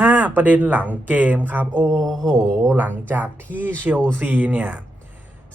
5 ประเด็นหลังเกมครับ โอ้โห หลังจากที่เชลซีเนี่ย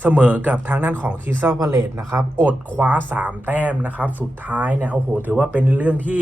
เสมอกับทางด้านของคิสตัลพาเลตนะครับ อดคว้า 3 แต้มนะครับ สุดท้ายเนี่ย โอ้โห ถือว่าเป็นเรื่องที่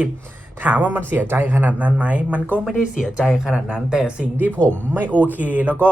ถามว่ามันเสียใจขนาดนั้นไหม มันก็ไม่ได้เสียใจขนาดนั้น แต่สิ่งที่ผมไม่โอเค แล้วก็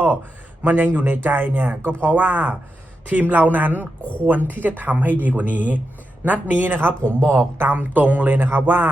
มันยังอยู่ในใจเนี่ย ก็เพราะว่าทีมเรานั้นควรที่จะทำให้ดีกว่านี้ นัดนี้นะครับผมบอกตามตรงเลยนะครับว่า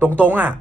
ตรงๆอะอ่า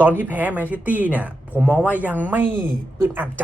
ตอนที่แพ้แมนซิตี้เนี่ย ผมมองว่ายังไม่อึดอัดใจ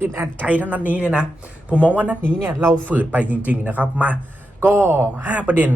อึดอัดใจเท่านั้นนี้เลยนะ ผมมองว่านัดนี้เนี่ยเราฝืดไปจริง ๆ นะครับ มาก็ห้าประเด็น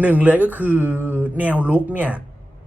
หนึ่งเลยก็คือแนวลุกเนี่ย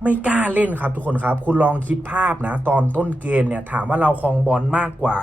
ไม่กล้าเล่นครับทุกคนครับ คุณลองคิดภาพนะ ตอนต้นเกมเนี่ยถามว่าเราครองบอลมากกว่า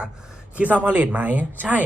คิซาพาเลตไหม ใช่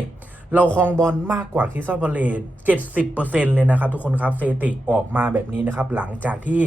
เราครองบอลมากกว่าคิซาพาเลตเจ็ดสิบเปอร์เซ็นเลยนะครับทุกคนครับเซติออกมาแบบนี้นะครับ หลังจากที่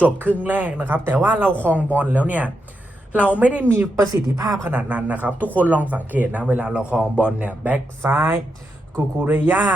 จบครึ่งแรกนะครับ แต่ว่าเราครองบอลแล้วเนี่ยเราไม่ได้มีประสิทธิภาพขนาดนั้นนะครับ ทุกคนลองสังเกตนะ เวลาเราครองบอลเนี่ยแบ็กซ้ายคูคูเรย่า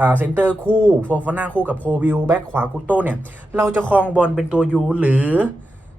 อ่าเซนเตอร์คู่โฟฟาน่าคู่กับโควิลแบ็กขวากุโต้เนี่ย เราจะครองบอลเป็นตัวยูหรือ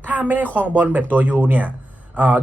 ถ้าไม่ได้ครองบอลแบบตัวยูเนี่ย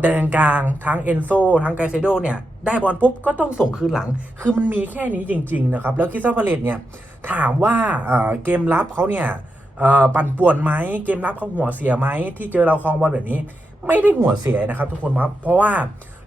แดนกลางทั้งเอนโซทั้งไกเซโดเนี่ย ได้บอลปุ๊บก็ต้องส่งคืนหลัง คือมันมีแค่นี้จริง ๆ นะครับ แล้วคิซาพาเลตเนี่ย ถามว่าเกมรับเขาเนี่ย ปั่นป่วนไหมเกมรับเขาหัวเสียไหมที่เจอเราครองบอลแบบนี้ ไม่ได้หัวเสียนะครับ ทุกคนครับเพราะว่า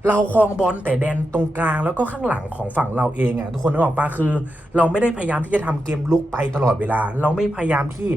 เราครองบอลแต่แดนตรงกลางแล้วก็ข้างหลังของฝั่งเราเองอะทุกคนนึกออกปะคือ เราไม่ได้พยายามที่จะทำเกมลุกไปตลอดเวลา เราไม่พยายามที่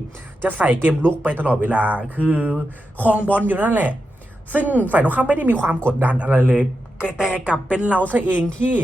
จะใส่เกมลุกไปตลอดเวลา คือครองบอลอยู่นั่นแหละ ซึ่งฝ่ายตรงข้ามไม่ได้มีความกดดันอะไรเลยแต่กลับเป็นเราซะเองที่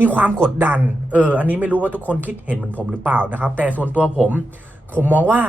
มีความกดดัน เออ อันนี้ไม่รู้ว่าทุกคนคิดเห็นเหมือนผมหรือเปล่านะครับ แต่ส่วนตัวผม ผมมองว่า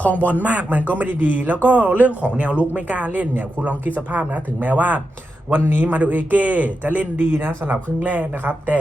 ครองบอลมากมันก็ไม่ได้ดี แล้วก็เรื่องของแนวลุกไม่กล้าเล่นเนี่ยคุณลองคิดสภาพนะ ถึงแม้ว่า วันนี้มาดูเอเก้จะเล่นดีนะสำหรับครึ่งแรกนะครับ แต่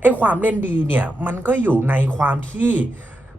ไอ้ความเล่นดีเนี่ยมันก็อยู่ในความที่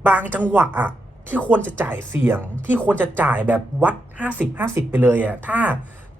บางจังหวะอะที่ควรจะจ่ายเสี่ยง ที่ควรจะจ่ายแบบวัด 50 50 ไปเลยอะถ้า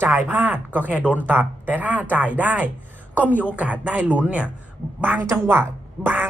จ่ายพลาดก็แค่โดนตัด แต่ถ้าจ่ายได้ก็มีโอกาสได้ลุ้นเนี่ย บางจังหวะ บาง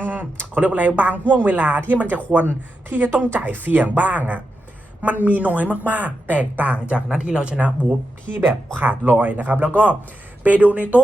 เขาเรียกว่าอะไรบางห่วงเวลาที่มันจะควรที่จะต้องจ่ายเสี่ยงบ้างอะมันมีน้อยมากๆ แตกต่างจากนัดที่เราชนะบูฟที่แบบขาดลอยนะครับ แล้วก็เปโดเนโต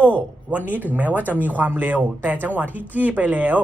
วันนี้ถึงแม้ว่าจะมีความเร็ว แต่จังหวะที่จี้ไปแล้ว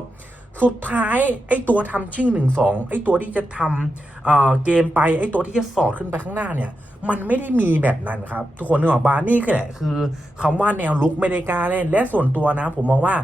สุดท้ายไอ้ตัวทำชิ่งหนึ่งสองไอ้ตัวที่จะทำเอ่อเกมไปไอ้ตัวที่จะสอดขึ้นไปข้างหน้าเนี่ย มันไม่ได้มีแบบนั้นครับ ทุกคนนึกออกปะนี่คือแหละคือคำว่าแนวลุกไม่ได้กล้าเล่น และส่วนตัวนะ ผมมองว่า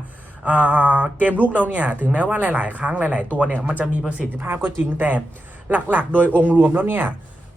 เกมลุกเราเนี่ยถึงแม้ว่าหลาย ๆ ครั้งหลาย ๆ ตัวเนี่ยมันจะมีประสิทธิภาพก็จริงแต่หลัก ๆ โดยองค์รวมแล้วเนี่ย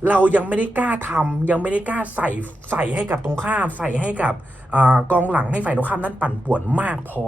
เรายังไม่ได้กล้าทำยังไม่ได้กล้าใส่ใส่ให้กับตรงข้าม ใส่ให้กับอกองหลังให้ฝ่ายตรงข้ามนั้นปั่นป่วนมากพอ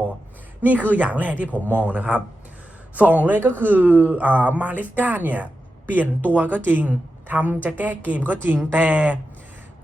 นี่คืออย่างแรกที่ผมมองนะครับสองเลยก็คืออมาเลสกาเนี่ยเปลี่ยนตัวก็จริงทำจะแก้เกมก็จริงแต่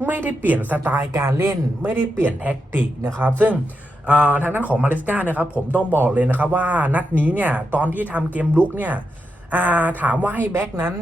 ไม่ได้เปลี่ยนสไตล์การเล่น ไม่ได้เปลี่ยนแท็กติกนะครับ ซึ่ง ทางด้านของมาเลสกานะครับผมต้องบอกเลยนะครับว่านัดนี้เนี่ยตอนที่ทำเกมลุกเนี่ยถามว่าให้แบ็กนั้น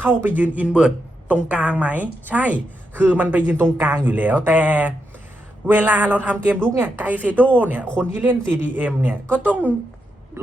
เข้าไปยืนอินเวิร์ดตรงกลางไหมใช่คือมันไปยืนตรงกลางอยู่แล้ว แต่เวลาเราทำเกมลุกเนี่ยไกเซโดเนี่ยคนที่เล่น CDM เนี่ยก็ต้อง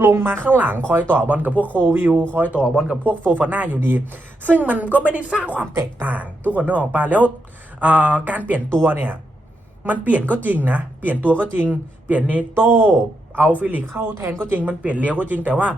ลงมาข้างหลังคอยต่อบอลกับพวกโควิลคอยต่อบอลกับพวกโฟฟาน่าอยู่ดี ซึ่งมันก็ไม่ได้สร้างความแตกต่าง ทุกคนนึกออกปะแล้วการเปลี่ยนตัวเนี่ย มันเปลี่ยนก็จริงนะ เปลี่ยนตัวก็จริง เปลี่ยนเนโต้เอาฟิลิกเข้าแทนก็จริง มันเปลี่ยนเลี้ยวก็จริง แต่ว่า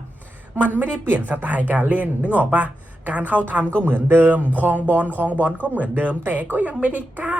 มันไม่ได้เปลี่ยนสไตล์การเล่น นึกออกปะการเข้าทำก็เหมือนเดิม คลองบอลคลองบอลก็เหมือนเดิม แต่ก็ยังไม่ได้กล้า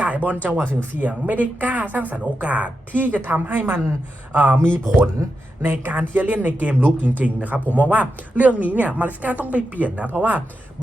จ่ายบอลจังหวะเสี่ยงๆไม่ได้กล้าสร้างสรรค์โอกาสที่จะทำให้มันมีผลในการที่จะเล่นในเกมลุกจริงๆนะครับผมมองว่าเรื่องนี้เนี่ยมาเลสกาต้องไปเปลี่ยนนะเพราะว่า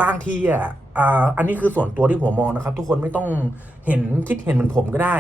บางทีอะอ่าอันนี้คือส่วนตัวที่ผมมองนะครับ ทุกคนไม่ต้องเห็นคิดเห็นเหมือนผมก็ได้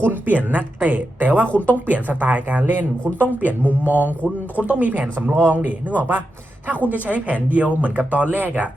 คุณเปลี่ยนนักเตะ แต่ว่าคุณต้องเปลี่ยนสไตล์การเล่น คุณต้องเปลี่ยนมุมมอง คุณคุณต้องมีแผนสำรองดินึกออกปะถ้าคุณจะใช้แผนเดียวเหมือนกับตอนแรกอะ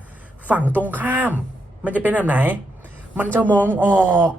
ฝั่งตรงข้าม มันจะเป็นแบบไหน มันจะมองออก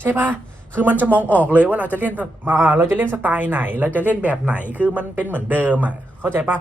ใช่ปะคือมันจะมองออกเลยว่าเราจะเล่นอ่าเราจะเล่นสไตล์ไหน เราจะเล่นแบบไหน คือมันเป็นเหมือนเดิมอะ เข้าใจปะ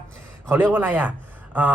เขาเรียกว่าอะไรอะอ่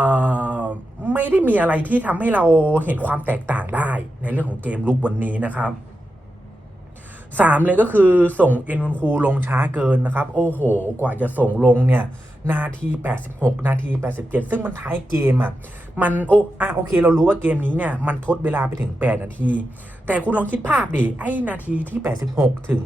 ไม่ได้มีอะไรที่ทำให้เราเห็นความแตกต่างได้ในเรื่องของเกมลุกวันนี้นะครับ สามเลยก็คือส่งเอ็นคูลงช้าเกินนะครับ โอ้โห กว่าจะส่งลงเนี่ย นาที 86 นาที 87 ซึ่งมันท้ายเกมอะมันโอ้อะโอเค เรารู้ว่าเกมนี้เนี่ย มันทดเวลาไปถึง 8 นาที แต่คุณลองคิดภาพดิ ไอ้นาทีที่ 86 ถึง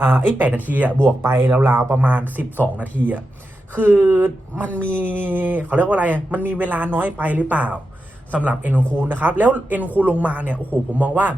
อ่าไอ้ 8 นาทีอะบวกไปราวๆประมาณ 12 นาทีอะคือมันมีเขาเรียกว่าอะไร มันมีเวลาน้อยไปหรือเปล่าสำหรับเอ็นคูนะครับ แล้วเอ็นคูลงมาเนี่ยโอ้โหผมมองว่า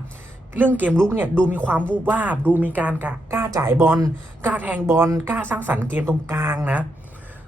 เรื่องเกมลุกเนี่ยดูมีความวูบวาบ ดูมีการกล้าจ่ายบอลกล้าแทงบอลกล้าสร้างสรรค์เกมตรงกลางนะ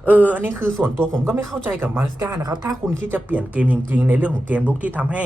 เอออันนี้คือส่วนตัวผมก็ไม่เข้าใจกับมาริสกานะครับ ถ้าคุณคิดจะเปลี่ยนเกมจริง ๆ ในเรื่องของเกมลุกที่ทำให้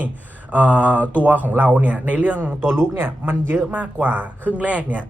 ตัวของเราเนี่ยในเรื่องตัวลุกเนี่ยมันเยอะมากกว่าครึ่งแรกเนี่ย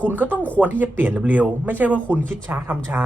คุณก็ต้องควรที่จะเปลี่ยนเร็วๆ ไม่ใช่ว่าคุณคิดช้าทำช้า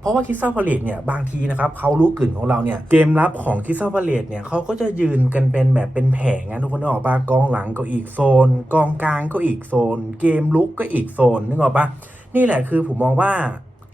เพราะว่าคิสซาพาเลตเนี่ยบางทีนะครับเขารู้กลิ่นของเราเนี่ยเกมรับของคิสซาพาเลตเนี่ยเขาก็จะยืนกันเป็นแบบเป็นแผงนะทุกคนนึกออกปะกองหลังก็อีกโซน กองกลางก็อีกโซน เกมลุกก็อีกโซนนึกออกปะนี่แหละคือผมมองว่า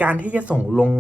การที่จะส่งลง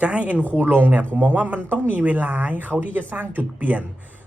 จะให้เอ็นคูลงเนี่ยผมมองว่ามันต้องมีเวลาให้เขาที่จะสร้างจุดเปลี่ยน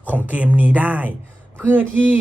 ของเกมนี้ได้ เพื่อที่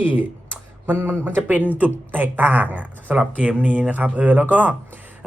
มันมันมันจะเป็นจุดแตกต่างอะสำหรับเกมนี้นะครับ เออแล้วก็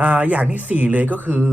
อ่าอย่างที่สี่เลยก็คือ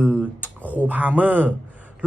โคพาเมอร์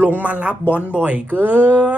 ลงมารับบอลบ่อยเกิ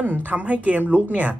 นทำให้เกมลุกเนี่ย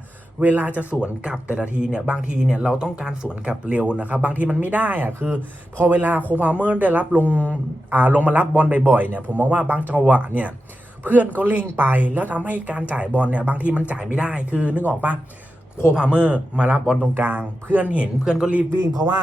เวลาจะสวนกลับแต่ละทีเนี่ย บางทีเนี่ยเราต้องการสวนกลับเร็วนะครับ บางทีมันไม่ได้อะคือ พอเวลาโคพาเมอร์ได้รับลงอ่าลงมารับบอลบ่อยๆเนี่ยผมมองว่าบางจังหวะเนี่ยเพื่อนก็เล่งไปแล้วทำให้การจ่ายบอลเนี่ยบางทีมันจ่ายไม่ได้คือนึกออกปะ โคพาเมอร์มารับบอลตรงกลาง เพื่อนเห็นเพื่อนก็รีบวิ่ง เพราะว่า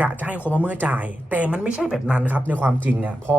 กะจะให้โคพาเมอร์จ่าย แต่มันไม่ใช่แบบนั้นครับในความจริงเนี่ยพอ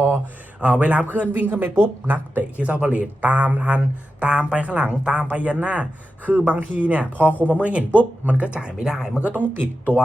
อเวลาเพื่อนวิ่งขึ้นไปปุ๊บ นักเตะคิซาพาเลตตามทัน ตามไปข้างหลังตามไปยันหน้า คือบางทีเนี่ยพอโคพาเมอร์เห็นปุ๊บ มันก็จ่ายไม่ได้ มันก็ต้องติดตัว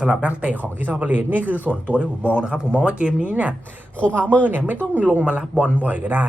สำหรับนักเตะของคิซาพาเลตนี่คือส่วนตัวที่ผมมองนะครับผมมองว่าเกมนี้เนี่ยโคพาเมอร์เนี่ยไม่ต้องลงมารับบอลบ่อยก็ได้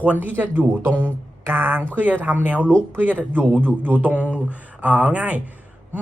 ควรที่จะอยู่ตรง กลางเพื่อจะทำแนวลุกเพื่อจะอยู่อยู่อยู่ตรงเอ่อง่าย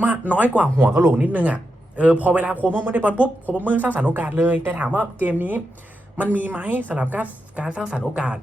มากน้อยกว่าหัวกระโหลกนิดนึงอะเออพอเวลาโคมเมอร์ไม่ได้บอลปุ๊บโคมเมอร์สร้างสรรค์โอกาสเลย แต่ถามว่าเกมนี้มันมีไหมสำหรับการการสร้างสรรค์โอกาส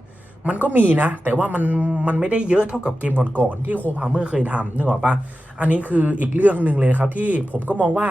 มันก็มีนะ แต่ว่ามันมันไม่ได้เยอะเท่ากับเกมก่อนๆที่โคพาเมอร์เคยทำนึกออกปะอันนี้คืออีกเรื่องหนึ่งเลยครับที่ผมก็มองว่า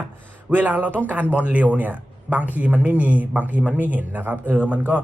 เวลาเราต้องการบอลเร็วเนี่ย บางทีมันไม่มีบางทีมันไม่เห็นนะครับเออมันก็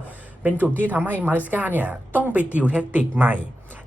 เป็นจุดที่ทำให้มาริสกาเนี่ยต้องไปติวแท็กติกใหม่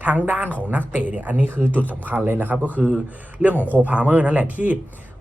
ทั้งด้านของนักเตะเนี่ยอันนี้คือจุดสำคัญเลยนะครับก็คือเรื่องของโคพาเมอร์นั่นแหละที่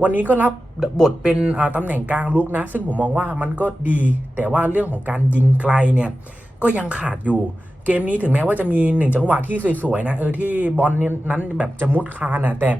วันนี้ก็รับบทเป็นอ่าตำแหน่งกลางลุกนะ ซึ่งผมมองว่ามันก็ดี แต่ว่าเรื่องของการยิงไกลเนี่ยก็ยังขาดอยู่เกมนี้ถึงแม้ว่าจะมีหนึ่งจังหวะที่สวยๆนะเออที่บอลนนั้นแบบจะมุดคานนะแต่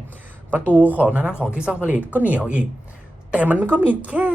ประตูของทางด้นของคิสซอฟเฟลตก็เหนียวอีก แต่มันก็มีแค่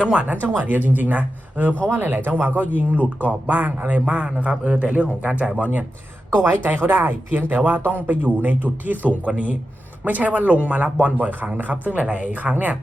จังหวะนั้นจังหวะเดียวจริงๆนะเออเพราะว่าหลาย ๆ จังหวะก็ยิงหลุดกรอบบ้างอะไรบ้างนะครับเออแต่เรื่องของการจ่ายบอลเนี่ยก็ไว้ใจเขาได้ เพียงแต่ว่าต้องไปอยู่ในจุดที่สูงกว่านี้ ไม่ใช่ว่าลงมารับบอลบ่อยครั้งนะครับ ซึ่งหลาย ๆ ครั้งเนี่ย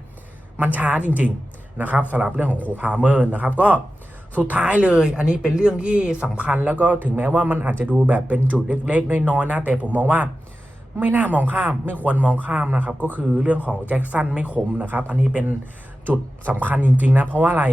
มันช้าจริง ๆ นะครับสำหรับเรื่องของโคพาเมอร์นะครับก็สุดท้ายเลย อันนี้เป็นเรื่องที่สำคัญแล้วก็ถึงแม้ว่ามันอาจจะดูแบบเป็นจุดเล็ก ๆ น้อย ๆ นะแต่ผมมองว่า ไม่น่ามองข้ามไม่ควรมองข้ามนะครับ ก็คือเรื่องของแจ็คสันไม่คมนะครับ อันนี้เป็นจุดสำคัญจริงๆนะ เพราะว่าอะไร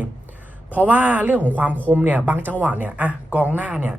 เพราะว่าเรื่องของความคมเนี่ย บางจังหวะเนี่ยอะกองหน้าเนี่ย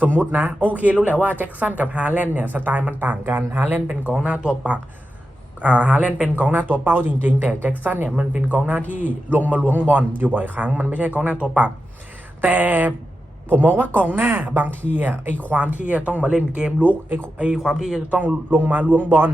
สมมตินะ โอเค รู้แหละว่าแจ็คสันกับฮาแลนเนี่ยสไตล์มันต่างกันฮาแลนเป็นกองหน้าตัวปักอ่าฮาแลนเป็นกองหน้าตัวเป้าจริงๆ แต่แจ็คสันเนี่ยมันเป็นกองหน้าที่ลงมาล้วงบอลอยู่บ่อยครั้ง มันไม่ใช่กองหน้าตัวปัก แต่ ผมมองว่ากองหน้าบางทีอะไอความที่จะต้องมาเล่นเกมลุกไอไอความที่จะต้องลงมาล้วงบอล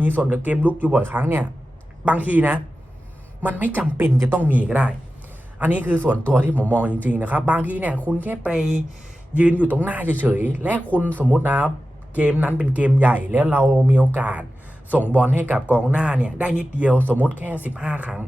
มีส่วนกับเกมลุกอยู่บ่อยครั้งเนี่ย บางทีนะ มันไม่จำเป็นจะต้องมีก็ได้ อันนี้คือส่วนตัวที่ผมมองจริง ๆ นะครับ บางทีเนี่ย คุณแค่ไปยืนอยู่ตรงหน้าเฉยๆและคุณสมมตินะเกมนั้นเป็นเกมใหญ่แล้วเรามีโอกาส ส่งบอลให้กับกองหน้าเนี่ย ได้นิดเดียวสมมติแค่ 15 ครั้ง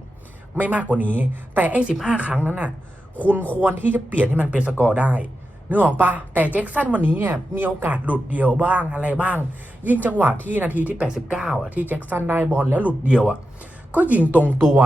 ไม่มากกว่านี้ แต่ไอ้15 ครั้งนั้นน่ะ คุณควรที่จะเปลี่ยนให้มันเป็นสกอร์ได้นึกออกปะแต่แจ็คสันวันนี้เนี่ยมีโอกาสหลุดเดียวบ้างอะไรบ้าง ยิ่งจังหวะที่นาทีที่ 89อะที่แจ็คสันได้บอลแล้วหลุดเดียวอะก็ยิงตรงตัว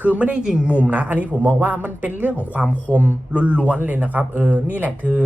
คือไม่ได้ยิงมุมนะ อันนี้ผมมองว่ามันเป็นเรื่องของความคมล้วนๆเลยนะครับ เออ นี่แหละคือ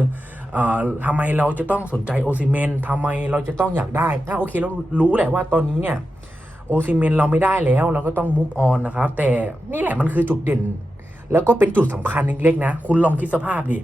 อ่อทำไมเราจะต้องสนใจโอซิเมนทำไมเราจะต้องอยากได้อะโอเคเรารู้แหละว่าตอนนี้เนี่ยโอซิเมนเราไม่ได้แล้ว เราก็ต้องมุฟออนนะครับ แต่นี่แหละมันคือจุดเด่น แล้วก็เป็นจุดสำคัญเล็กๆนะ คุณลองคิดสภาพดิ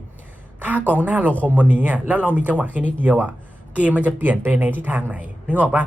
ถ้ากองหน้าเราคมวันนี้อะแล้วเรามีจังหวะแค่นิดเดียวอะ เกมมันจะเปลี่ยนไปในทิศทางไหน นึกออกปะ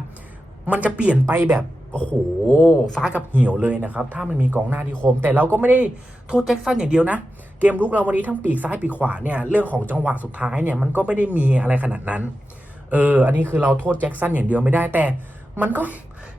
มันจะเปลี่ยนไปแบบโอ้โห ฟ้ากับเหี่ยวเลยนะครับ ถ้ามันมีกองหน้าที่คม แต่เราก็ไม่ได้โทษแจ็คสันอย่างเดียวนะ เกมลุกเราวันนี้ทั้งปีกซ้ายปีกขวาเนี่ย เรื่องของจังหวะสุดท้ายเนี่ย มันก็ไม่ได้มีอะไรขนาดนั้น เออ อันนี้คือเราโทษแจ็คสันอย่างเดียวไม่ได้ แต่มันก็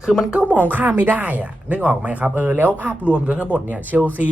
คือมันก็มองข้ามไม่ได้อะนึกออกไหมครับเออแล้วภาพรวมโดยทั้งหมดเนี่ยเชลซี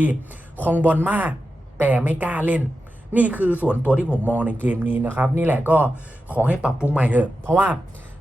คองบอลมาก แต่ไม่กล้าเล่น นี่คือส่วนตัวที่ผมมองในเกมนี้นะครับ นี่แหละก็ขอให้ปรับปรุงใหม่เถอะ เพราะว่า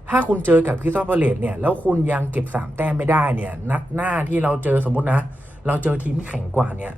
ถ้าคุณเจอกับคริสตัลพาเลตเนี่ยแล้วคุณยังเก็บ 3 แต้มไม่ได้เนี่ย นัดหน้าที่เราเจอสมมตินะ เราเจอทีมที่แข็งกว่าเนี่ย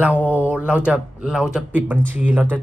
เราเราจะเราจะปิดบัญชีเราจะ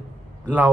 เรา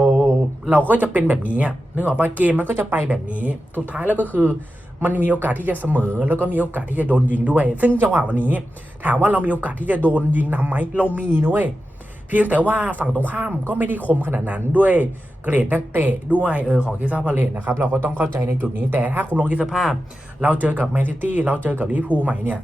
เราก็จะเป็นแบบนี้นึกออกปะเกมมันก็จะไปแบบนี้ สุดท้ายแล้วก็คือ มันมีโอกาสที่จะเสมอ แล้วก็มีโอกาสที่จะโดนยิงด้วย ซึ่งจังหวะวันนี้ ถามว่าเรามีโอกาสที่จะโดนยิงนำไหมเรามีนุ้ยเพียงแต่ว่าฝั่งตรงข้ามก็ไม่ได้คมขนาดนั้นด้วยเกรดนักเตะด้วยเออของคิซ่าพาเลตนะครับเราก็ต้องเข้าใจในจุดนี้ แต่ถ้าคุณลองคิดสภาพ เราเจอกับแมนซิตี้เราเจอกับลิเวอร์พูลใหม่เนี่ย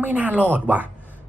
ไม่น่ารอดว่ะ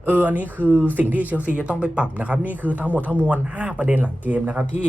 เอออันนี้คือสิ่งที่เชลซีจะต้องไปปรับนะครับ นี่คือทั้งหมดทั้งมวล 5 ประเด็นหลังเกมนะครับที่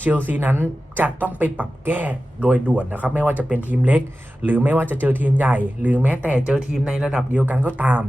เชลซีนั้นจะต้องไปปรับแก้โดยด่วนนะครับ ไม่ว่าจะเป็นทีมเล็ก หรือไม่ว่าจะเจอทีมใหญ่ หรือแม้แต่เจอทีมในระดับเดียวกันก็ตาม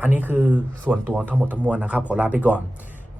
อันนี้คือส่วนตัวทั้งหมดทั้งมวลนะครับ ขอลาไปก่อน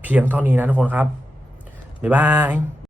เพียงเท่านี้นะทุกคนครับบ๊ายบาย